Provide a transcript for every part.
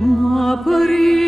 Μα πριν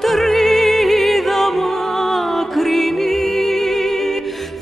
πατρίδα μακρινή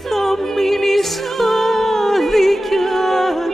θα μείνεις σαν δικιά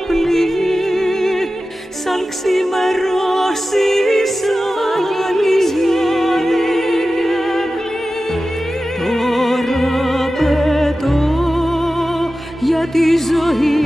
πληγή σαν ξημερώσεις σαν Τώρα πετώ για τη ζωή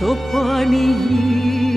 το πανηγύρι.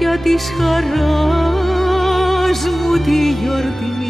για τις χαράς μου τη γιορτή.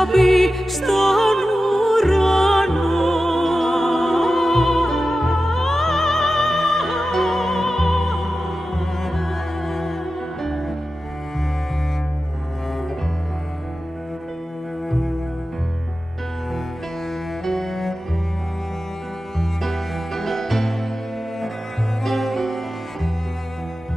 αγάπη στα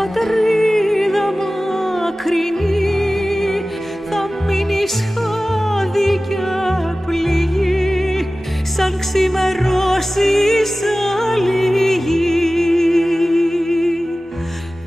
πατρίδα μακρινή θα μείνεις χάδι και πληγή σαν ξημερώσεις άλλη γη.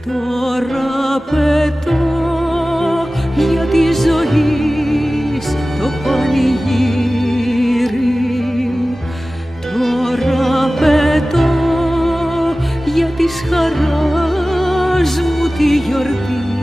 Τώρα πέρα γιορτή.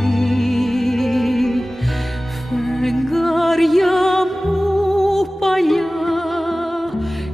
Φεγγάρια μου παλιά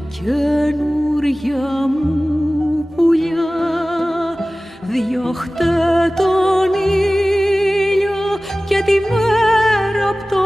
Καινούρια μου πουλιά. Διώχτε τον ήλιο και τη μέρα από το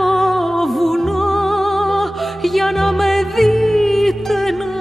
βουνό Για να με δείτε να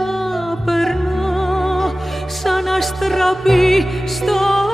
περνά σαν αστραπή στο